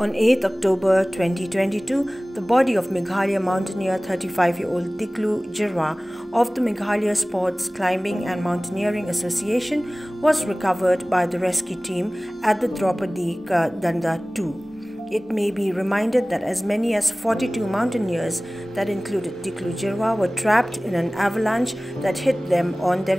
On 8 October 2022, the body of Meghalaya mountaineer 35-year-old Tiklu Jyrwa of the Meghalaya Sports Climbing and Mountaineering Association was recovered by the rescue team at the Draupadi Danda 2. It may be reminded that as many as 42 mountaineers that included Tiklu Jyrwa were trapped in an avalanche that hit them on their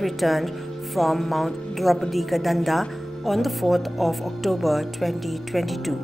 return from Mount Draupadi Danda on the 4th of October 2022.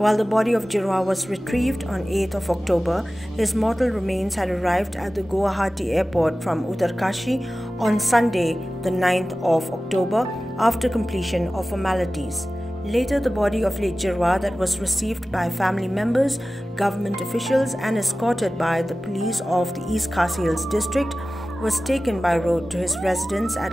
While the body of Jyrwa was retrieved on 8th of October, his mortal remains had arrived at the Guwahati airport from Uttarkashi on Sunday, the 9th of October, after completion of formalities. Later, the body of late Jyrwa that was received by family members, government officials, and escorted by the police of the East Khasi Hills district was taken by road to his residence at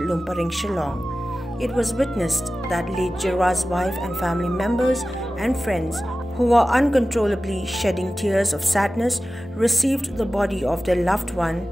Lumparing, Shillong. It was witnessed that late Jyrwa's wife and family members and friends who were uncontrollably shedding tears of sadness, received the body of their loved one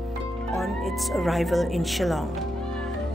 on its arrival in Shillong.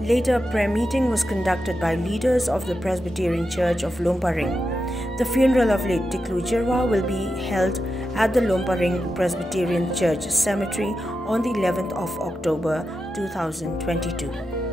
Later, a prayer meeting was conducted by leaders of the Presbyterian Church of Lumparing. The funeral of late Tiklu Jyrwa will be held at the Lumparing Presbyterian Church Cemetery on the 11th of October 2022.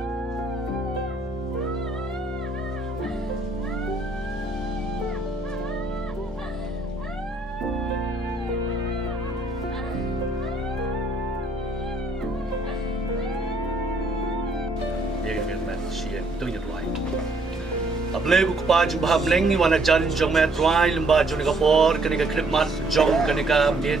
Able bu pa bleng ni wana jan jong me tuai limba ju ka por kani ka krip mat jong kani ka mit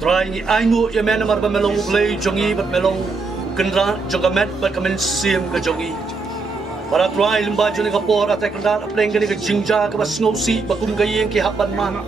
tuai ni ai ye me mar ba melong ble jong i bat melong kendra jong ka met ba kamen sim ka jong i para tuai limba ju ka por ate kendra bleng kani ka jingja ka ba snow si ba ka yeng ki haban man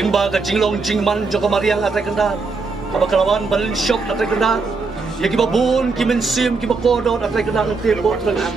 limba ka jinglong jingman jong ka mariang ate kendra Abakalawan balin shop ate kendra Ya kiba bun, kiba sim, kiba kodot, atai kena ngerti bot terang.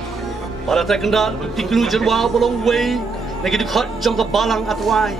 Pada atai kena tiklu jerwa bolong way, lagi di jong ke balang atwai.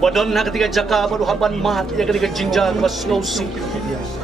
Badan nak ketika jaka baru haban mat, ya ketika jingja ke snow si.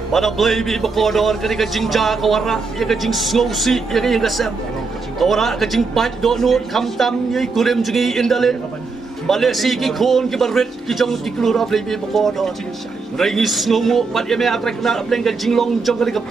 Pada baby bakodor ketika jingja ke warna, ya ke jing snow si, ya ke yang kesem. Kawara ke jing pat do nut kam tam, ya kurim jengi indalin balik ki kikon ki barret ki jong ki klur of lebi bako do rengi snomu pat ye atrek na apli ga jinglong jong ga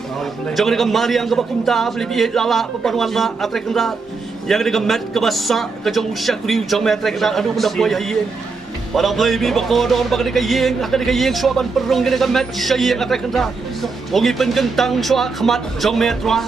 jong ga mari ang ga kumta of lebi lala paparwan na atrek na yang ga met ka basa ka jong shakri jong me atrek na adu na boy ya hiye para lebi bi bako do ba ga yeng ga ga yeng so ban perung ga met sha yeng atrek na ongi pen gentang so akhmat jong me atwa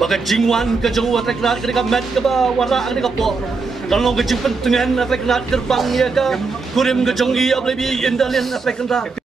Bagai jingwan ke jong atrek na ga met ka ba wara ga ga po kalau ke jumpa dengan apa kena terbang ya ke kurim ke jongi apa lebih indah lian apa kena